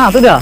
Nah, itu dia.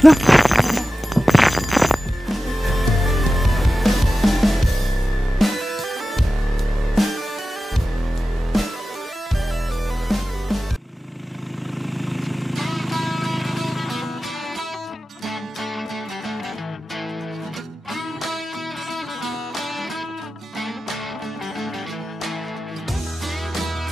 Putra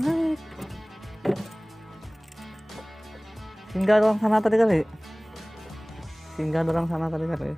naik. Singgah orang sana tadi kali. Singgah orang sana tadi kali.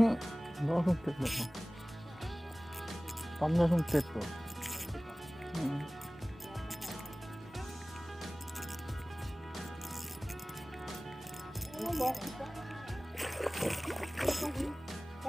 응? 나 손톱 봐. 남자 손톱 봐. 응.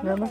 내가?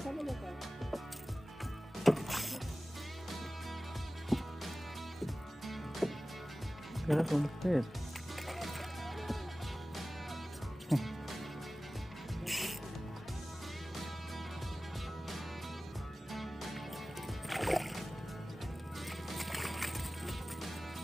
내가 손톱.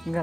We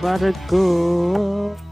lah itu.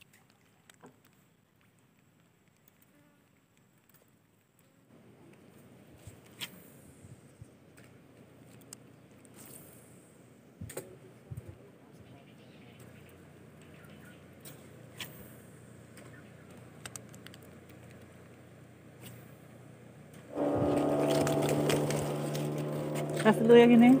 Kasih dulu yang ini.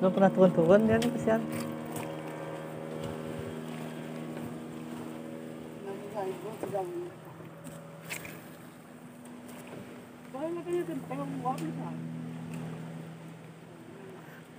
Belum pernah turun-turun dia nih kesian.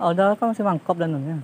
Oh, udah kan masih mangkop danunnya.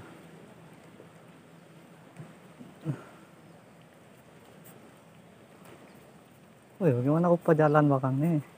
Wih, bagaimana aku jalan belakang nih?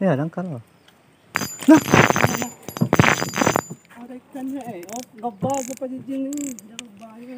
Loh. Ada ikannya eh. Oh, gabago pa di dini. Gabago.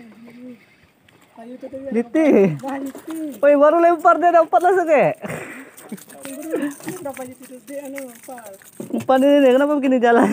Tayo to tayo. Liti. Balik ti. Wih, baru lempar dia dapat langsung kayak. Kenapa di situ di ano? Umpan ini, kenapa begini jalan?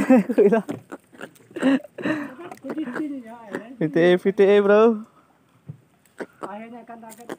Ya VTA bro. Akhirnya kan dagat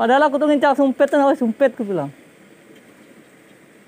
Padahal aku tuh ngincak sumpit namanya sumpit aku bilang.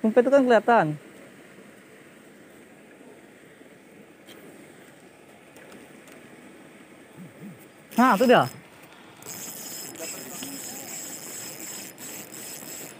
Sumpit itu kan kelihatan. Nah, itu dia.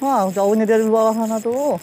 Wah, jauhnya dari bawah sana tuh.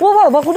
Wah, wah, baku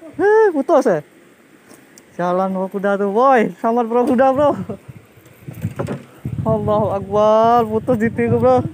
dah. Eh, putus eh. Jalan bro kuda tuh boy. Selamat bro kuda bro. Allahu Akbar. Putus di tiku bro.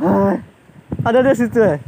Hai. Ada di situ eh.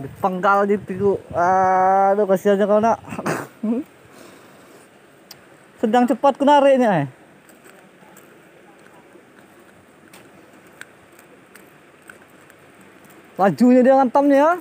Dipenggal di tiku. Aduh kasihannya kau nak. Sedang cepat ku nariknya eh. Lajunya dia ngantamnya ya.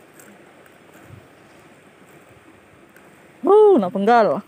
Uh, nak penggal.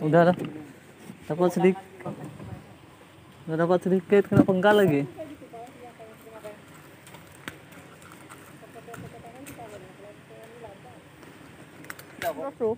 Udah dah. Dapat sedikit. Udah dapat sedikit kena penggal lagi. Bro.